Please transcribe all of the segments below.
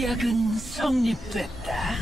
계약은 성립됐다.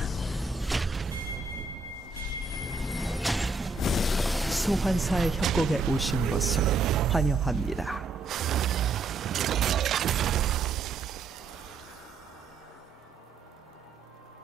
소환사의 협곡에 오신 것을 환영합니다.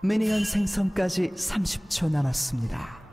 미니언 생성까지 30초 남았습니다.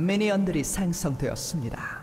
미니언들이 생성되었습니다.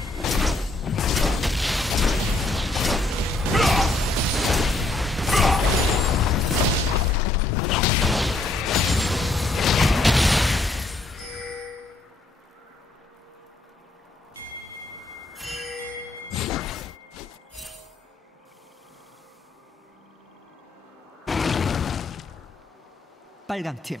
빨강팀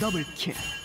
더블킬.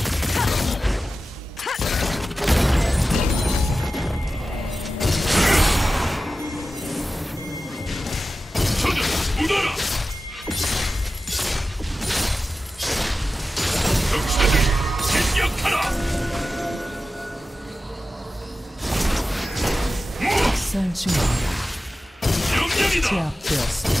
제압되었습니다.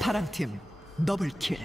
파랑팀 더블킬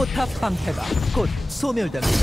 포탑 방패가 곧 소멸됩니다.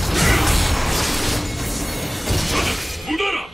무다라!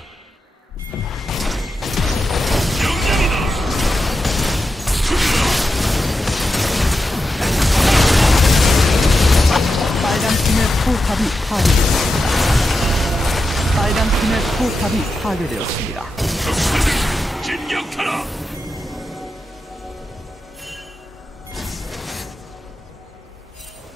빨간 팀의 포탑이 파괴되었습니다. 빨간 팀의 포탑이 파괴되었습니다.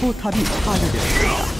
포탑이 파괴되었습니다.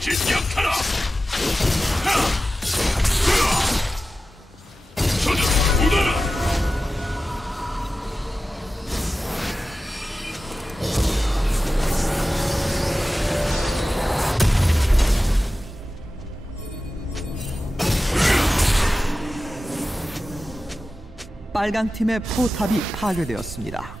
빨강팀의 포탑이 파괴되었습니다.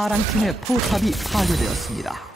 파랑 팀의 포탑이 파괴되었습니다.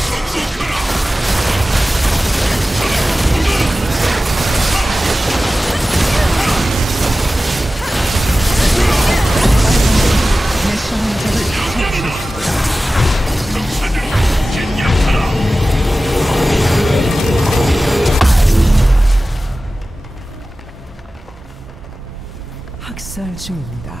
친구입니다.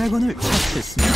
드래곤을 처치했습니다.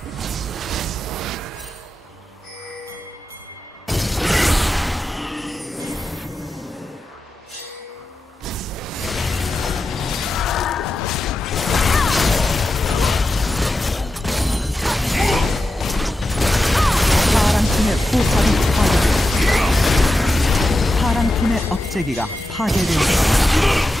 목재기가 파괴되었습니다.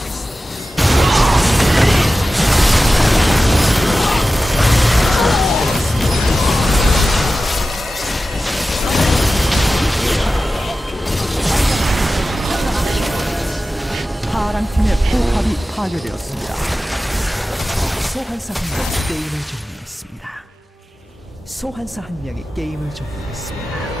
한 명이 게임을 접고 있습니다.